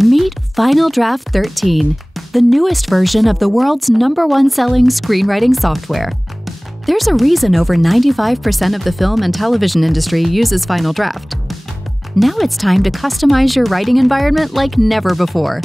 Meet Final Draft 13, the newest version of the world's number one selling screenwriting software. There's a reason over 95% of the film and television industry uses Final Draft. Now it's time to customize your writing environment like never before.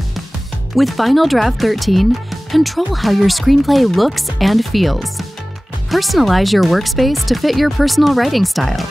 With Final Draft 13, control how your screenplay looks and feels. Personalize your workspace to fit your personal writing style.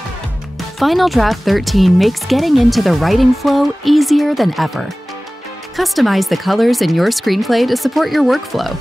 Final Draft 13 makes getting into the writing flow easier than ever. Customize the colors in your screenplay to support your workflow.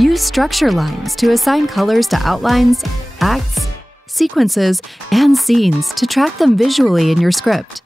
Use structure lines to assign colors to outlines, acts, sequences, and scenes to track them visually in your script.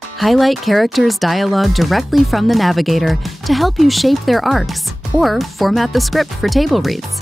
Highlight characters' dialogue directly from the navigator to help you shape their arcs, or format the script for table reads.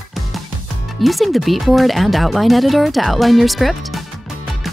Using the beatboard and outline editor to outline your script?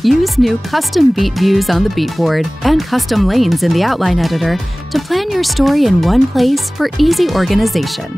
Use new custom beat views on the beatboard and custom lanes in the outline editor to plan your story in one place for easy organization.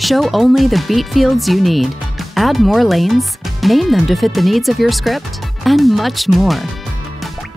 Show only the beat fields you need, add more lanes, name them to fit the needs of your script, and much more.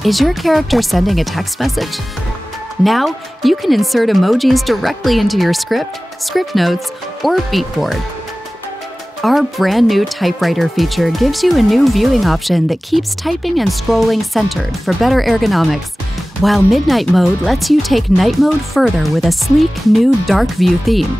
Is your character sending a text message? Now, you can insert emojis directly into your script, script notes, or beatboard. Our brand new typewriter feature gives you a new viewing option that keeps typing and scrolling centered for better ergonomics, while Midnight Mode lets you take night mode further with a sleek new dark view theme.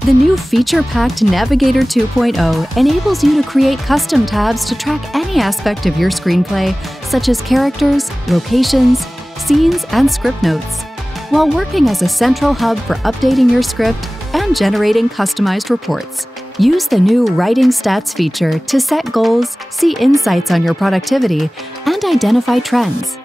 The new feature packed Navigator 2.0 enables you to create custom tabs to track any aspect of your screenplay, such as characters, locations, scenes, and script notes, while working as a central hub for updating your script and generating customized reports. Use the new Writing Stats feature to set goals, see insights on your productivity, and identify trends,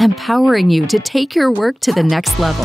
empowering you to take your work to the next level.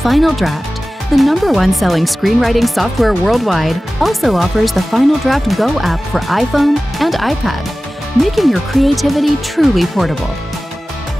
Final Draft, the number one selling screenwriting software worldwide, also offers the Final Draft Go app for iPhone and iPad, making your creativity truly portable.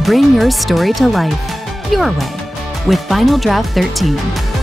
Bring your story to life your way with Final Draft 13.